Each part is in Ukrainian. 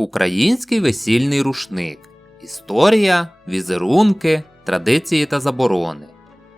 Український весільний рушник. Історія, візерунки, традиції та заборони.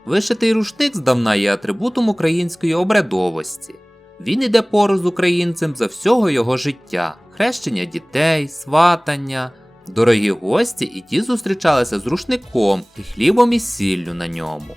Вишитий рушник здавна є атрибутом української обрядовості. Він іде поруч з українцем за всього його життя: хрещення дітей, сватання. Дорогі гості і ті зустрічалися з рушником і хлібом і сіллю на ньому.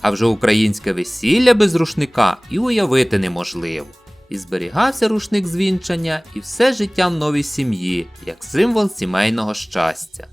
А вже українське весілля без рушника і уявити неможливо. І зберігався рушник з вінчання і все життя в новій сім'ї, як символ сімейного щастя.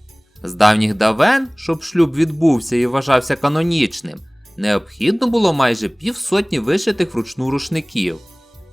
З давніх давен, щоб шлюб відбувся і вважався канонічним, необхідно було майже півсотні вишитих вручну рушників.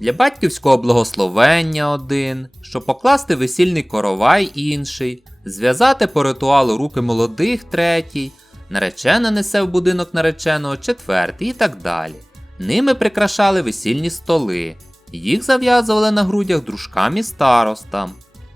Для батьківського благословення один, щоб покласти весільний коровай інший, зв'язати по ритуалу руки молодих третій, наречена несе в будинок нареченого четвертий і так далі. Ними прикрашали весільні столи, їх зав'язували на грудях дружкам і старостам.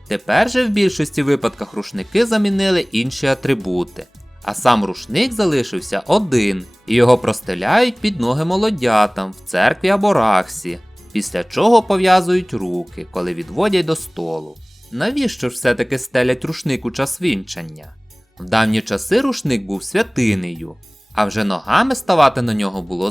Тепер же в більшості випадках рушники замінили інші атрибути, а сам рушник залишився один, і його простеляють під ноги молодятам в церкві або рахсі, після чого пов'язують руки, коли відводять до столу. Навіщо ж все-таки стелять рушник у час вінчання? В давні часи рушник був святинею, а вже ногами ставати на нього було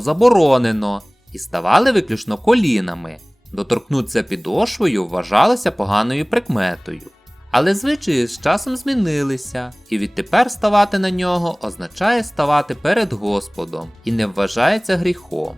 заборонено, і ставали виключно колінами. Доторкнутися підошвою вважалося поганою прикметою. Але звичаї з часом змінилися, і відтепер ставати на нього означає ставати перед Господом і не вважається гріхом.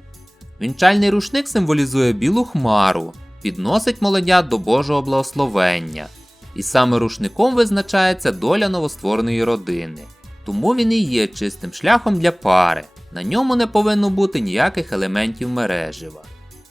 Вінчальний рушник символізує білу хмару, підносить молодят до Божого благословення, і саме рушником визначається доля новоствореної родини. Тому він і є чистим шляхом для пари, на ньому не повинно бути ніяких елементів мережива.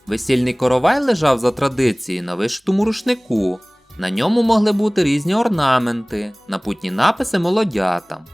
Весільний коровай лежав за традицією на вишитому рушнику. На ньому могли бути різні орнаменти, напутні написи молодятам.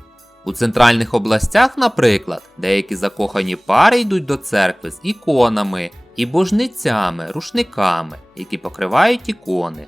У центральних областях, наприклад, деякі закохані пари йдуть до церкви з іконами і божницями, рушниками, які покривають ікони.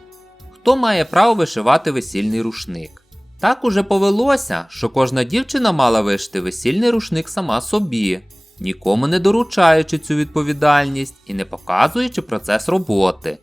Хто має право вишивати весільний рушник? Так уже повелося, що кожна дівчина мала вишити весільний рушник сама собі, нікому не доручаючи цю відповідальність і не показуючи процес роботи.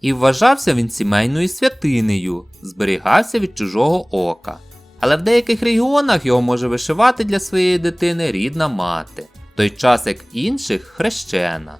І вважався він сімейною святинею, зберігався від чужого ока. Але в деяких регіонах його може вишивати для своєї дитини рідна мати, в той час як інших хрещена.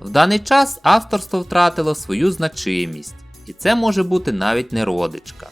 В даний час авторство втратило свою значимість, і це може бути навіть не родичка.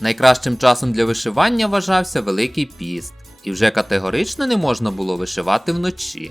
Найкращим часом для вишивання вважався Великий піст, і вже категорично не можна було вишивати вночі.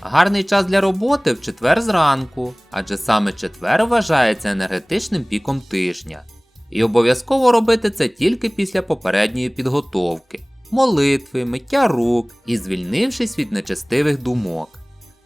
Гарний час для роботи в четвер зранку, адже саме четвер вважається енергетичним піком тижня. І обов'язково робити це тільки після попередньої підготовки, молитви, миття рук і звільнившись від нечестивих думок.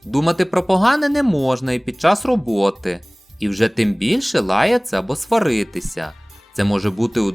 Думати про погане не можна і під час роботи, і вже тим більше лаятися або сваритися. Це може бути у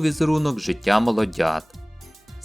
візерунок життя молодят.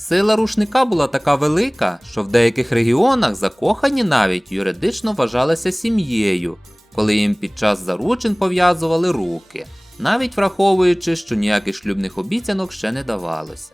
Сила рушника була така велика, що в деяких регіонах закохані навіть юридично вважалися сім'єю, коли їм під час заручин пов'язували руки, навіть враховуючи, що ніяких шлюбних обіцянок ще не давалося.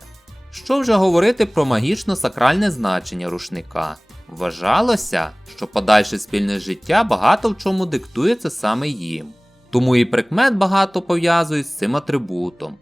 Що вже говорити про магічно сакральне значення рушника? Вважалося, що подальше спільне життя багато в чому диктується саме їм, тому і прикмет багато пов'язують з цим атрибутом.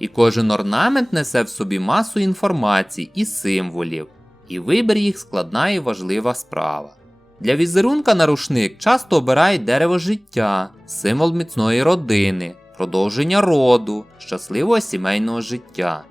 І кожен орнамент несе в собі масу інформацій і символів, і вибір їх складна і важлива справа. Для візерунка на рушник часто обирають дерево життя, символ міцної родини, продовження роду, щасливого сімейного життя.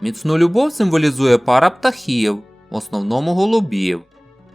Міцну любов символізує пара птахів, в основному голубів.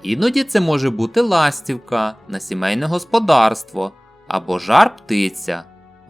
Іноді це може бути ластівка на сімейне господарство або жар птиця.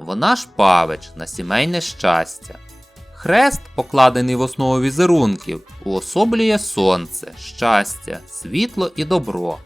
Вона ж павич на сімейне щастя. Хрест, покладений в основу візерунків, уособлює сонце, щастя, світло і добро.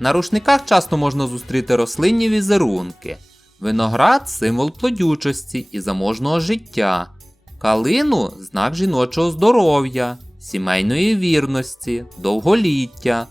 На рушниках часто можна зустріти рослинні візерунки. Виноград символ плодючості і заможного життя, калину знак жіночого здоров'я, сімейної вірності, довголіття,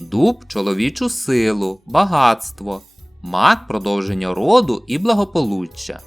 дуб чоловічу силу, багатство, мак продовження роду і благополуччя.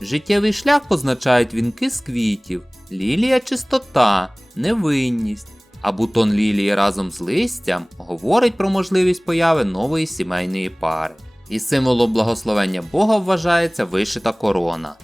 Життєвий шлях позначають вінки з квітів, лілія чистота, невинність, а бутон лілії разом з листям говорить про можливість появи нової сімейної пари. І символом благословення Бога вважається вишита корона.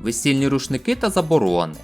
Весільні рушники та заборони.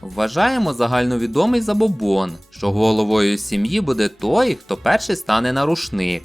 Вважаємо загальновідомий забобон, що головою сім'ї буде той, хто перший стане на рушник.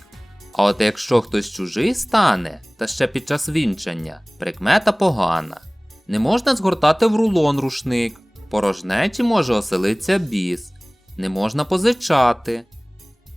А от якщо хтось чужий стане, та ще під час вінчання, прикмета погана. Не можна згортати в рулон рушник, порожнечі може оселитися біс, не можна позичати,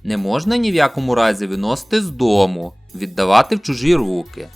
не можна ні в якому разі виносити з дому, віддавати в чужі руки.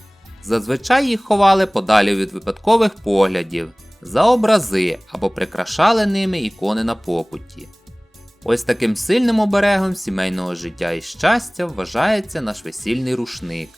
Зазвичай їх ховали подалі від випадкових поглядів, за образи або прикрашали ними ікони на попуті. Ось таким сильним оберегом сімейного життя і щастя вважається наш весільний рушник.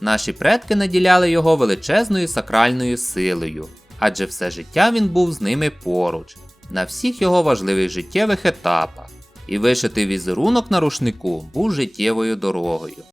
Наші предки наділяли його величезною сакральною силою, адже все життя він був з ними поруч, на всіх його важливих життєвих етапах, і вишитий візерунок на рушнику був життєвою дорогою.